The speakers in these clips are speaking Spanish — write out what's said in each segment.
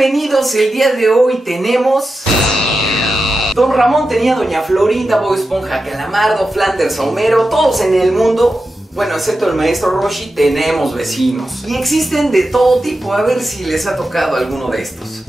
bienvenidos. El día de hoy tenemos... Don Ramón tenía Doña Florinda, Bob Esponja, Calamardo, Flanders, Homero, todos en el mundo bueno, excepto el maestro Roshi, tenemos vecinos. Y existen de todo tipo, a ver si les ha tocado alguno de estos.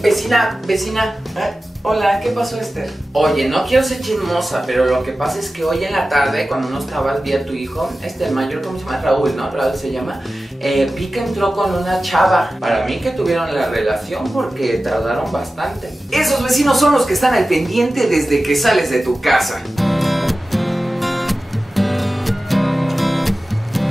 Vecina, vecina. ¿eh? Hola, ¿qué pasó, Esther? Oye, no quiero ser chismosa, pero lo que pasa es que hoy en la tarde, cuando no estabas, vi a tu hijo, este, el mayor, ¿cómo se llama? Raúl, ¿no? Raúl se llama. Eh, entró con una chava. Para mí que tuvieron la relación porque tardaron bastante. Esos vecinos son los que están al pendiente desde que sales de tu casa.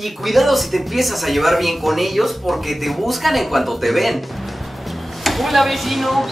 Y cuidado si te empiezas a llevar bien con ellos porque te buscan en cuanto te ven. Hola vecino.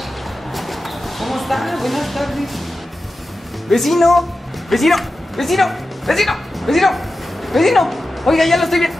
¿Cómo estás? Buenas tardes. Vecino. Vecino. Vecino. Vecino. Vecino. Vecino. Oiga, ya lo estoy viendo.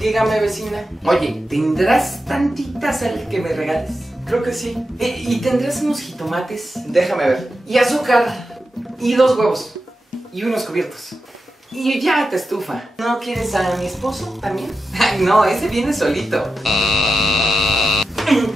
Dígame, vecina. Oye, ¿tendrás tantita sal que me regales? Creo que sí. Eh, ¿Y tendrás unos jitomates? Déjame ver. Y azúcar. Y dos huevos. Y unos cubiertos. Y ya te estufa. ¿No quieres a mi esposo también? Ay, no, ese viene solito.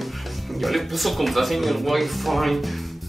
Ya le puso contraseña el wifi.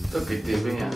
Esto que te vea.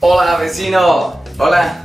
Hola, vecino. Hola.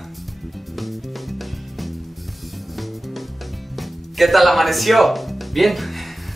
¿Qué tal amaneció? Bien,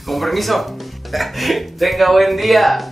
con permiso. Tenga buen día.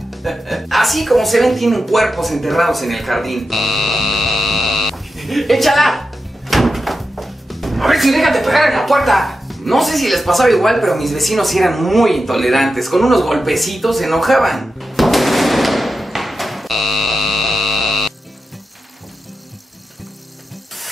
Así como se ven, tienen cuerpos enterrados en el jardín. ¡Échala! A ver si déjate pegar en la puerta. No sé si les pasaba igual, pero mis vecinos eran muy intolerantes. Con unos golpecitos se enojaban.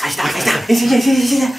Ahí está, ahí está. Ese, ese, ese, ese.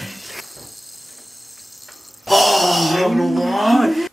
No, no mames.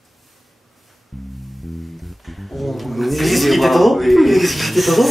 ¿Quieres que quite todo? ¿Quieres que quite todo?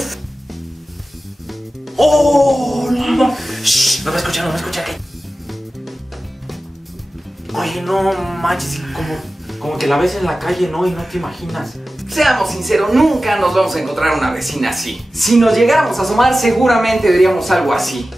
Oye, no manches, como, como que la ves en la calle, ¿no? Y no te imaginas. Seamos sinceros, nunca nos vamos a encontrar una vecina así. Si nos llegáramos a asomar, seguramente diríamos algo así.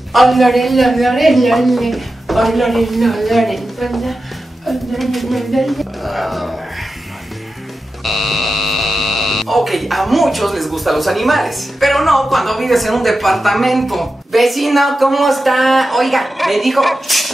Ok, a muchos les gustan los animales, pero no cuando vives en un departamento. Vecino, ¿cómo está? Oiga, me dijo...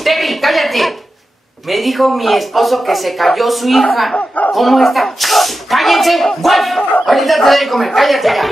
¡Debbie, cállate! Me dijo mi esposo que se cayó su hija. ¿Cómo está? ¡Cállense! ¡Guay! Ahorita te doy de comer, cállate ya.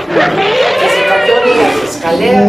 Que se cayó de las escaleras.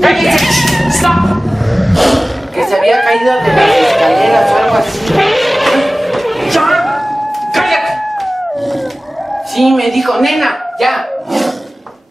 ¡Cállense! ¡Stop! Que se había caído de las escaleras o algo así. ¡Ya! ¡Cállate! Sí, me dijo, nena, ya.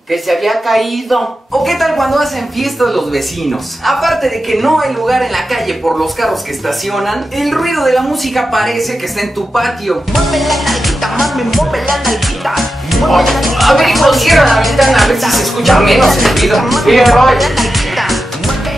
Que se había caído. ¿O qué tal cuando hacen fiestas los vecinos? Aparte de que no hay lugar en la calle por los carros que estacionan, el ruido de la música parece que está en tu patio. Mueve la nalguita, mami, mueve la nalguita. Mueve Ay, la nalguita, a ver, hijo, cierra la ventana a ver si se escucha menos el ruido. mami, Bien, mueve Roy. la nalguita. Mueve.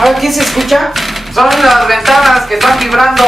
A ver, ¿quién se escucha? Son las ventanas que están vibrando.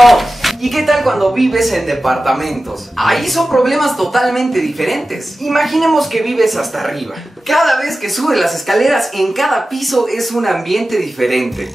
¿Y qué tal cuando vives en departamentos? Ahí son problemas totalmente diferentes. Imaginemos que vives hasta arriba. Cada vez que subes las escaleras en cada piso es un ambiente diferente.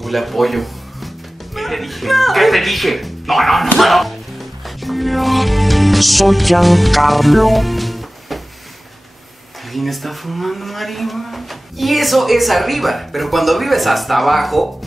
Huele a pollo. ¿Qué te dije? ¿Qué te dije? No, no, no, no. Soy Giancarlo. ¿Alguien está fumando marihuana? Y eso es arriba, pero cuando vives hasta abajo...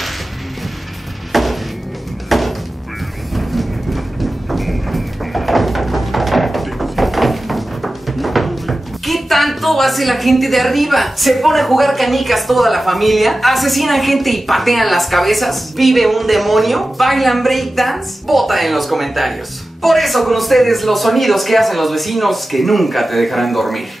tanto hace la gente de arriba? ¿Se pone a jugar canicas toda la familia? ¿Asesinan gente y patean las cabezas? ¿Vive un demonio? ¿Bailan breakdance? Vota en los comentarios. Por eso con ustedes los sonidos que hacen los vecinos que nunca te dejarán dormir.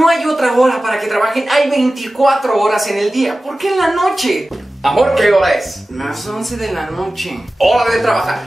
No hay otra hora para que trabajen. Hay 24 horas en el día. ¿Por qué en la noche? Amor, ¿qué hora es? Las 11 de la noche. Hora de trabajar.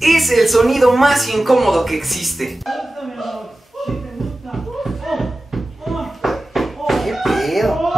Es el sonido más incómodo que existe. ¿Qué pedo?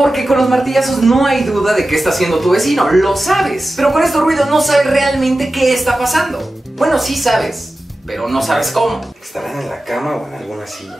Porque con los martillazos no hay duda de que está haciendo tu vecino, lo sabes. Pero con estos ruidos no sabes realmente qué está pasando. Bueno, sí sabes, pero no sabes cómo. ¿Estarán en la cama o en alguna silla?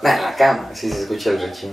En la cama, así se escucha el rechino.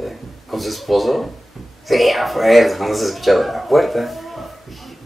¿Eh? ¿Con su esposo? Sí, afuera, cuando se escucha de la puerta.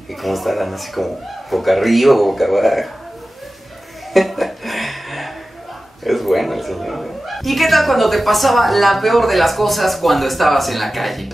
¿Y cómo estarán? Así como boca arriba boca abajo. es bueno el señor. ¿Y qué tal cuando te pasaba la peor de las cosas cuando estabas en la calle?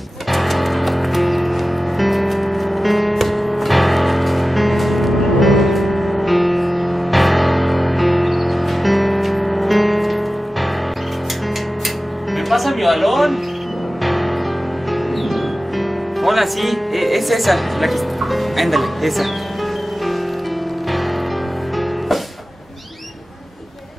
¡Me pasa mi balón! Hola, sí, e- es esa, la que. Ándale, esa.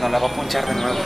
Nos la va a ponchar de nuevo.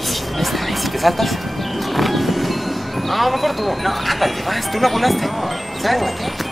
¿Y si no está? ¿Y si te saltas? No, mejor tú. No, ándale, vas, tú la volaste. Sáltate. Bueno,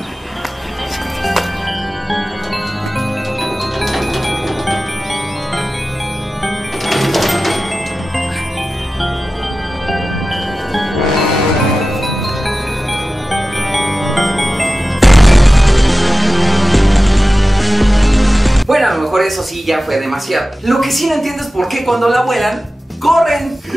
ya fue demasiado. Lo que sí no entiendo es por qué cuando la vuelan, corren.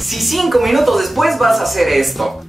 Si cinco minutos después vas a hacer esto.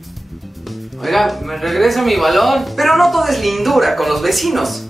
Oiga, me regresa mi balón. Pero no todo es lindura con los vecinos.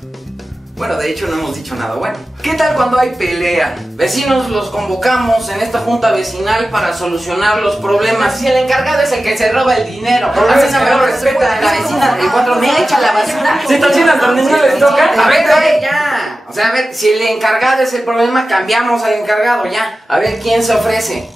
Bueno, de hecho no hemos dicho nada bueno. ¿Qué tal cuando hay pelea? Vecinos los convocamos en esta junta vecinal para solucionar los problemas. Si el encargado es el que se roba el dinero. Problemas Así no que me no lo respetan respeta a la vecina de cuatro me echa la basura. Situaciones donde no les toca. A ver, a ver, ya. O sea, a ver, si el encargado es el problema, cambiamos al encargado, ya. A ver, ¿quién se ofrece?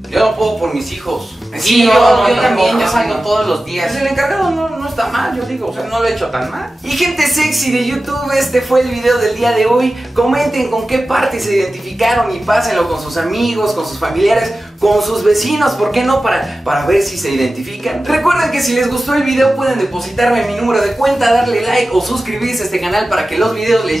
Yo no puedo por mis hijos. Sí, no, yo, no, yo no, también, no, yo salgo todos los días. Pues el encargado no, no está mal, yo digo, o sea, no lo he hecho tan mal. Y gente sexy de YouTube, este fue el video del día de hoy. Comenten con qué parte se identificaron y pásenlo con sus amigos, con sus familiares, con sus vecinos, ¿por qué no? Para, para ver si se identifican. Recuerden que si les gustó el video pueden depositarme mi número de cuenta, darle like o suscribirse a este canal para que los videos les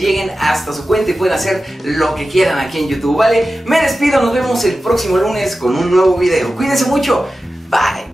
lleguen hasta su cuenta y puedan hacer lo que quieran aquí en YouTube, ¿vale? Me despido, nos vemos el próximo lunes con un nuevo video. Cuídense mucho, bye.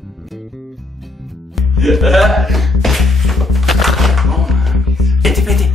No mames. Vete, vete.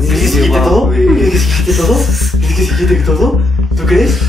¿Quieres que se quite todo? ¿Quieres que se quite todo? ¿Quieres que se quite todo? ¿Tú crees?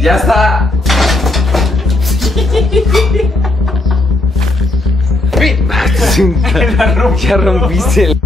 Ya está. Ya rompiste el.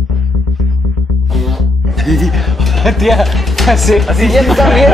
Tía, así. Así ya está bien,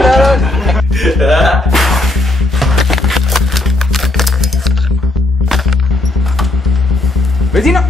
Vecino.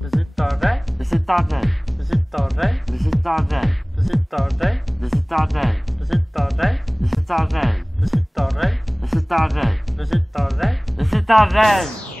This is Thursday. This is Thursday. This is Thursday. This is Thursday. This is Thursday. This is Thursday. This is Thursday. This is Thursday. This is Thursday. This is Thursday. This is Thursday. This is Thursday.